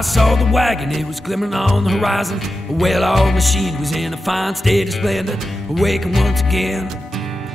I saw the wagon, it was glimmering on the horizon. A well-oiled machine was in a fine state of splendor. Awakened once again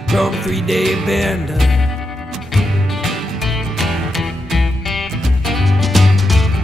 from a three-day bender.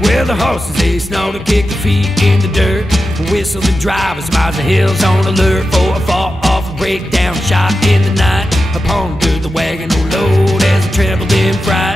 Well, the horses, they snort and kick their feet in the dirt. Whistle the drivers, miles the hills on alert for a fall off, a breakdown shot in the night. Upon good the wagon, oh load as it trembled in fright.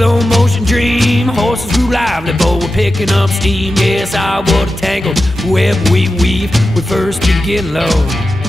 Slow motion dream. Horses grew lively, but we're picking up steam. Yes, I a tangled web we weave. We first begin low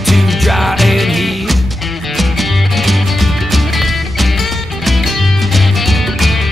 to dry and heat.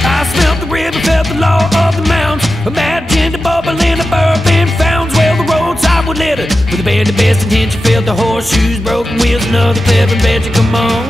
I smelt the river, felt the law of the mountains. Imagined a bubble in a burping fountains. Well, the roadside was littered with a band of best intention. Felt the horseshoes, broken wheels, another clever invention. Come on.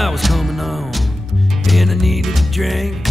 I was coming on, and I needed a drink.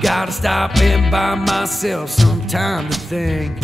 Gotta stop and buy myself some time to think.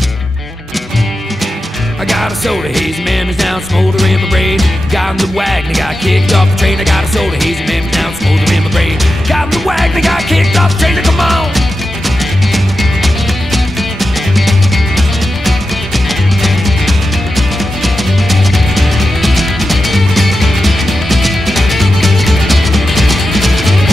I got a soda hazy memories now smoldering in my brain. Got in the wagon, I got kicked off the train. I got a soda hazy memories now smoldering in my brain.